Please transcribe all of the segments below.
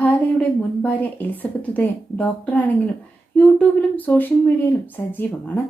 ഭാര്യയുടെ മുൻ ഭാര്യ എലിസബത്ത് ഉദയൻ ഡോക്ടറാണെങ്കിലും യൂട്യൂബിലും സോഷ്യൽ മീഡിയയിലും സജീവമാണ്.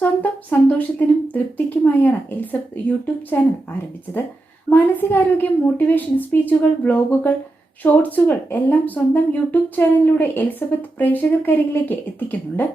സ്വന്തം സന്തോഷത്തിനും തൃപ്തിക്കുമായാണ് എലിസബത്ത് യൂട്യൂബ് ചാനൽ ആരംഭിച്ചത്. മാനസികാരോഗ്യം മോട്ടിവേഷൻ സ്പീച്ചുകൾ വ്ലോഗുകൾ ഷോർട്സുകൾ എല്ലാം സ്വന്തം യൂട്യൂബ് ചാനലിലൂടെ എലിസബത്ത് പ്രേക്ഷകർക്കരികിലേക്ക് എത്തിക്കുന്നുണ്ട്.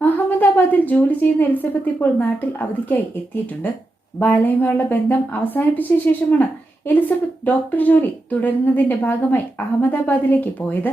അഹമ്മദാബാദിൽ ജോലി ചെയ്യുന്ന എലിസബത്ത് ഇപ്പോൾ നാട്ടിൽ അവധിക്കായി എത്തിയിട്ടുണ്ട്. ബാലയുമായുള്ള ബന്ധം അവസാനിപ്പിച്ച ശേഷമാണ് എലിസബത്ത് ഡോക്ടർ ജോലി തുടരുന്നതിന്റെ ഭാഗമായി അഹമ്മദാബാദിലേക്ക് പോയത്.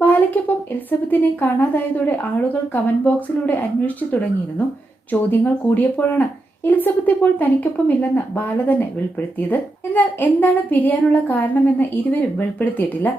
ബാലയ്ക്കൊപ്പം എലിസബത്തിനെ കാണാതായതോടെ ആളുകൾ കമന്റ് ബോക്സിലൂടെ അന്വേഷിച്ചു തുടങ്ങിയിരുന്നു. ചോദ്യങ്ങൾ കൂടിയപ്പോഴാണ് എലിസബത്ത് ഇപ്പോൾ തനിക്കൊപ്പം ഇല്ലെന്ന് ബാല തന്നെ വെളിപ്പെടുത്തിയത്. എന്നാൽ എന്താണ് പിരിയാനുള്ള കാരണമെന്ന് ഇരുവരും വെളിപ്പെടുത്തിയിട്ടില്ല.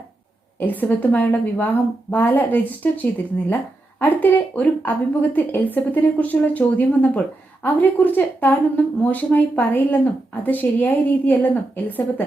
എലിസബത്തുമായുള്ള വിവാഹം ബാല രജിസ്റ്റർ ചെയ്തിരുന്നില്ല. അടുത്തിടെ ഒരു അഭിമുഖത്തിൽ എലിസബത്തിനെ കുറിച്ചുള്ള ചോദ്യം വന്നപ്പോൾ അവരെക്കുറിച്ച് താനൊന്നും മോശമായി പറയില്ലെന്നും അത് ശരിയായ രീതിയല്ലെന്നും എലിസബത്ത്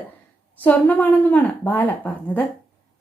സ്വർണമാണെന്നുമാണ് ബാല പറഞ്ഞത്.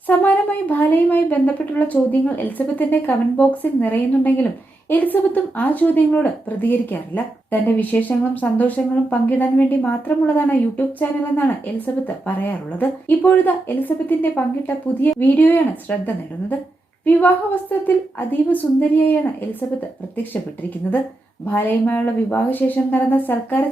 സമാനമായി ബാലയുമായി ബന്ധപ്പെട്ടുള്ള ചോദ്യങ്ങൾ എലിസബത്തിന്റെ കമന്റ് ബോക്സിൽ നിറയുന്നുണ്ടെങ്കിലും എലിസബത്തും ആ ചോദ്യങ്ങളോട് പ്രതികരിക്കാറില്ല. തന്റെ വിശേഷങ്ങളും സന്തോഷങ്ങളും പങ്കിടാൻ വേണ്ടി മാത്രമുള്ളതാണ് യൂട്യൂബ് ചാനൽ എന്നാണ് എലിസബത്ത് പറയാറുള്ളത്. ഇപ്പോഴത്തെ എലിസബത്തിന്റെ പങ്കിട്ട പുതിയ വീഡിയോയാണ് ശ്രദ്ധ നേടുന്നത്. വിവാഹ വസ്ത്രത്തിൽ അതീവ സുന്ദരിയായാണ് എലിസബത്ത് പ്രത്യക്ഷപ്പെട്ടിരിക്കുന്നത്. ഭാര്യയുമായുള്ള വിവാഹശേഷം നടന്ന സർക്കാർ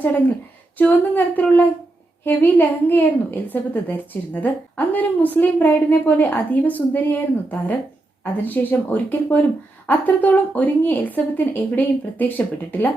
ചടങ്ങിൽ ചുവന്ന നിറത്തിലുള്ള ഹെവി ലഹങ്കയായിരുന്നു എലിസബത്ത് ധരിച്ചിരുന്നത്. അന്നൊരു മുസ്ലിം ബ്രൈഡിനെ പോലെ അതീവ സുന്ദരിയായിരുന്നു താരം. അതിനുശേഷം ഒരിക്കൽ പോലും അത്രത്തോളം ഒരുങ്ങിയ എലിസബത്തിന് എവിടെയും പ്രത്യക്ഷപ്പെട്ടിട്ടില്ല.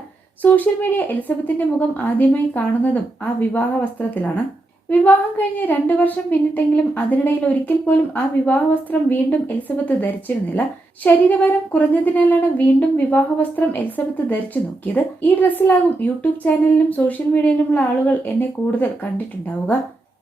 സോഷ്യൽ മീഡിയ എലിസബത്തിന്റെ മുഖം ആദ്യമായി കാണുന്നതും ആ വിവാഹ വസ്ത്രത്തിലാണ് വിവാഹം കഴിഞ്ഞ് രണ്ടു വർഷം പിന്നിട്ടെങ്കിലും അതിനിടയിൽ ഒരിക്കൽ പോലും ആ വിവാഹ വസ്ത്രം വീണ്ടും എലിസബത്ത് ധരിച്ചിരുന്നില്ല. ശരീരഭാരം കുറഞ്ഞതിനാലാണ് വീണ്ടും വിവാഹ വസ്ത്രം എലിസബത്ത് ധരിച്ചു നോക്കിയത്. ഈ ഡ്രസ്സിലാകും യൂട്യൂബ് ചാനലിലും സോഷ്യൽ മീഡിയയിലുമുള്ള ആളുകൾ എന്നെ കൂടുതൽ കണ്ടിട്ടുണ്ടാവുക.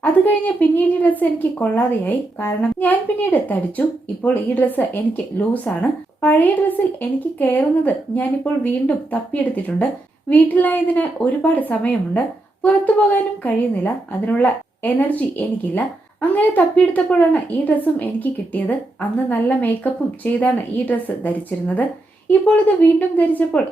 അത് കഴിഞ്ഞ് പിന്നീട് ഈ ഡ്രസ്സ് എനിക്ക് കൊള്ളാതെയായി. കാരണം ഞാൻ പിന്നീട് തടിച്ചു. ഇപ്പോൾ ഈ ഡ്രസ്സ് എനിക്ക് ലൂസാണ്. പഴയ ഡ്രസ്സിൽ എനിക്ക് കയറുന്നത് ഞാനിപ്പോൾ വീണ്ടും തപ്പിയെടുത്തിട്ടുണ്ട്. വീട്ടിലായതിനാൽ ഒരുപാട് സമയമുണ്ട്. പുറത്തു പോകാനും കഴിയുന്നില്ല. അതിനുള്ള എനർജി എനിക്കില്ല. അങ്ങനെ തപ്പിയെടുത്തപ്പോഴാണ് ഈ ഡ്രസ്സും എനിക്ക് കിട്ടിയത്. അന്ന് നല്ല മേക്കപ്പും ചെയ്താണ് ഈ ഡ്രസ്സ് ധരിച്ചിരുന്നത്. ഇപ്പോൾ ഇത് വീണ്ടും ധരിച്ചപ്പോൾ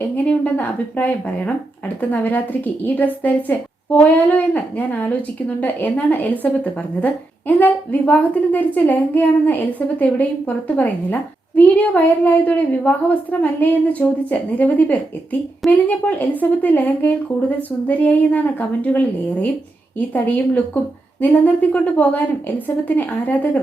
എങ്ങനെയുണ്ടെന്ന അഭിപ്രായം പറയണം. അടുത്ത നവരാത്രിക്ക് ഈ ഡ്രസ്സ് ധരിച്ച് പോയാലോ എന്ന് ഞാൻ ആലോചിക്കുന്നുണ്ട് എന്നാണ് എലിസബത്ത് പറഞ്ഞത്. എന്നാൽ വിവാഹത്തിന് ധരിച്ച ലഹങ്കയാണെന്ന് എലിസബത്ത് എവിടെയും പുറത്തു പറയുന്നില്ല. വീഡിയോ വൈറലായതോടെ വിവാഹ വസ്ത്രമല്ലേ എന്ന് ചോദിച്ച നിരവധി പേർ എത്തി. മെലിഞ്ഞപ്പോൾ എലിസബത്ത് ലഹങ്കയിൽ കൂടുതൽ സുന്ദരിയായി എന്നാണ് കമന്റുകളിൽ ഏറെയും ഈ തടിയും ലുക്കും നിലനിർത്തിക്കൊണ്ടു പോകാനും എലിസബത്തിനെ ആരാധകർ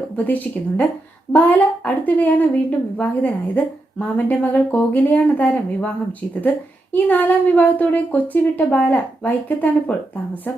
ഉപദേശിക്കുന്നുണ്ട്. ബാല അടുത്തിടെയാണ് വീണ്ടും വിവാഹിതനായത്. മാമന്റെ മകൾ കോകിലയാണ് താരം വിവാഹം ചെയ്തത്. ഈ നാലാം വിവാഹത്തോടെ കൊച്ചി വിട്ട ബാല വൈക്കത്താണിപ്പോൾ താമസം.